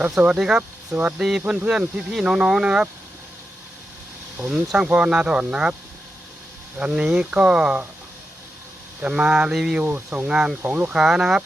ครับสวัสดีครับ สวัสดีเพื่อนเพื่อนพี่พี่ๆน้องๆนะครับ ผมช่างพรนาถอนนะครับวันนี้ก็จะมารีวิวส่งงานของลูกค้านะครับ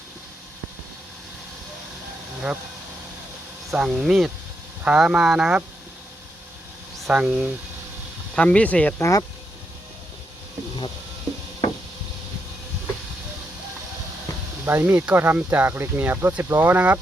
นะครับ สั่งมีดพามานะครับ สั่งทำพิเศษนะครับครับใบมีดก็ทำจากเหล็กเหนียบรถสิบล้อนะครับ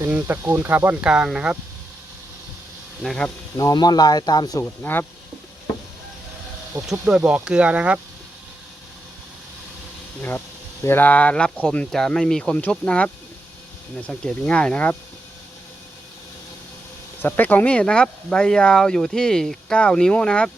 เป็นตระกูลคาร์บอนกลางนะครับนะครับนอร์มอนไลน์ตามสูตรนะครับอบชุบด้วยบ่อเกลือนะครับนะครับ เวลารับคมจะไม่มีคมชุบนะครับสังเกตง่ายนะครับ สเปคของมีดนะครับ ใบยาวอยู่ที่ 9 นิ้วนะครับ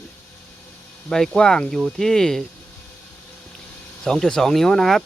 ใบกว้างอยู่ที่ 2.2 นิ้วนะครับ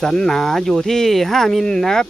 สันหนาอยู่ที่ 5 มิลนะครับ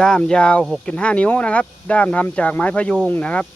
ด้ามยาว 6.5 นิ้วนะครับ ด้ามทำจากไม้พะยุงนะครับ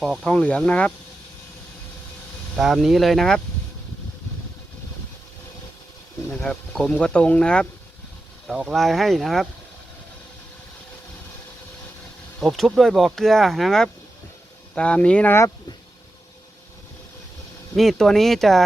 ปอกทองเหลืองนะครับ ตามนี้เลยนะครับ นะครับคมก็ตรงนะครับตอกลายให้นะครับ อบชุบด้วยบ่อเกลือนะครับ ตามนี้นะครับ มีดตัวนี้จะ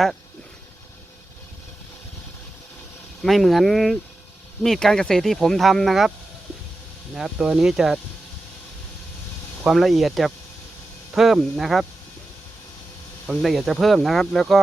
ไม่เหมือนมีดการเกษตรที่ผมทำนะครับ นะครับ ตัวนี้จะความละเอียดจะเพิ่มนะครับความละเอียดจะเพิ่มนะครับ แล้วก็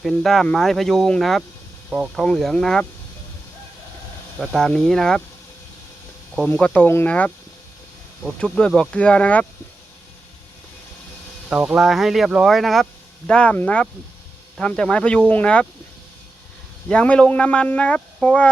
เป็นด้ามไม้พยุงนะครับปอกทองเหลืองนะครับก็ตามนี้นะครับคมก็ตรงนะครับอบชุบด้วยบ่อเกลือนะครับ ตอกลายให้เรียบร้อยนะครับ ด้ามนะครับทำจากไม้พยุงนะครับ ยังไม่ลงน้ำมันนะครับ เพราะว่า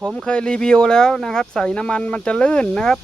ผมเคยรีวิวแล้วนะครับ ใส่น้ำมันมันจะลื่นนะครับ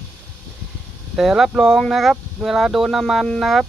แต่รับรองนะครับ เวลาโดนน้ำมันนะครับ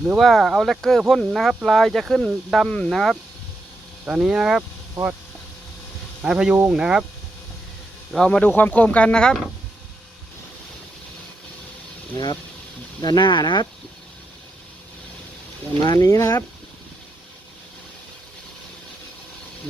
หรือว่าเอาแลกเกอร์พ่นนะครับ ลายจะขึ้นดำนะครับ ตอนนี้นะครับพอไม้พยุงนะครับ เรามาดูความคมกันนะครับนะครับด้านหน้านะครับประมาณนี้นะครับ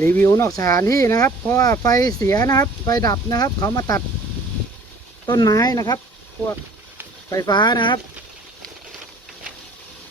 รีวิวนอกสถานที่นะครับ เพราะว่าไฟเสียนะครับ ไฟดับนะครับ เขามาตัดต้นไม้นะครับ พวกไฟฟ้านะครับ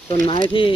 ต้นไม้ที่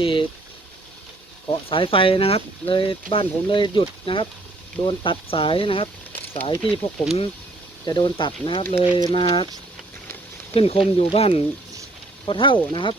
เกาะสายไฟนะครับ เลยบ้านผมเลยหยุดนะครับ โดนตัดสายนะครับ สายที่พวกผมจะโดนตัดนะครับ เลยมาขึ้นคมอยู่บ้านพ่อเท่านะครับ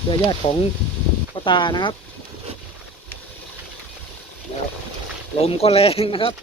เพื่อญาติของพ่อตานะครับ นะครับลมก็แรงนะครับ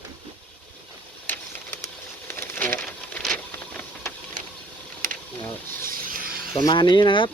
ประมาณนี้นะครับ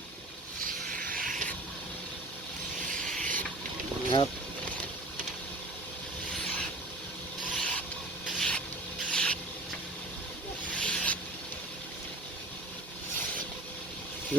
นะครับ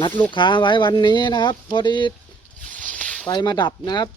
นัดลูกค้าไว้วันนี้นะครับ พอดีไฟมาดับนะครับ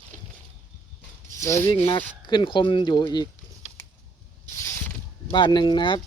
โดยวิ่งมาขึ้นคมอยู่อีก บ้านหนึ่งนะครับ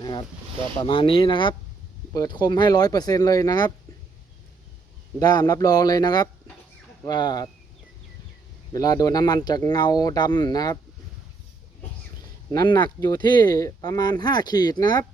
นะครับก็ประมาณนี้นะครับ เปิดคมให้ร้อยเปอร์เซ็นเลยนะครับ ด้ามรับรองเลยนะครับ ว่าเวลาโดนน้ำมันจะเงาดำนะครับ น้ำหนักอยู่ที่ประมาณห้าขีดนะครับ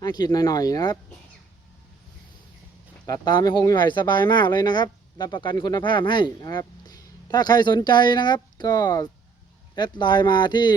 ห้าขีดหน่อยๆนะครับตัดตามไม่คงมีไผ่สบายมากเลยนะครับ รับประกันคุณภาพให้นะครับ ถ้าใครสนใจนะครับก็แอดไลน์มาที่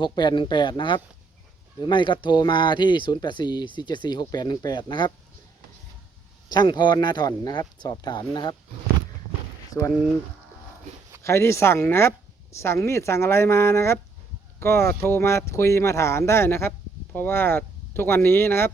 0844746818 นะครับ หรือไม่ก็โทรมาที่ 0844746818 นะครับ ช่างพรนาถอนนะครับ สอบถามนะครับ ส่วนใครที่สั่งนะครับ สั่งมีดสั่งอะไรมานะครับ ก็โทรมาคุยมาถามได้นะครับ เพราะว่าทุกวันนี้นะครับ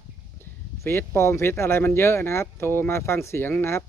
ฟีดปลอมฟีดอะไรมันเยอะนะครับ โทรมาฟังเสียงนะครับ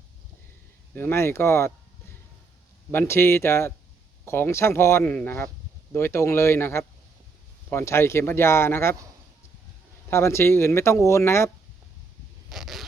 หรือไม่ก็ บัญชีจะของช่างพรนะครับ โดยตรงเลยนะครับ พรชัยเข็มปัญญานะครับ ถ้าบัญชีอื่นไม่ต้องโอนนะครับ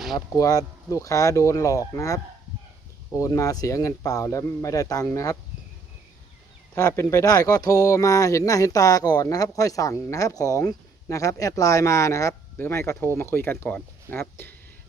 นะครับ กลัวลูกค้าโดนหลอกนะครับ โอนมาเสียเงินเปล่าแล้วไม่ได้ตังค์นะครับ ถ้าเป็นไปได้ก็โทรมาเห็นหน้าเห็นตาก่อนนะครับ ค่อยสั่งนะครับของนะครับแอดไลน์มานะครับ หรือไม่ก็โทรมาคุยกันก่อนนะครับ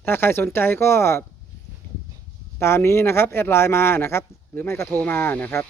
ถ้าใครสนใจก็ ตามนี้นะครับแอดไลน์มานะครับ หรือไม่ก็โทรมานะครับ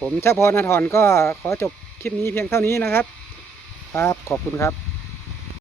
ผมช่าพรนาถอนก็ขอจบคลิปนี้เพียงเท่านี้นะครับ ครับขอบคุณครับ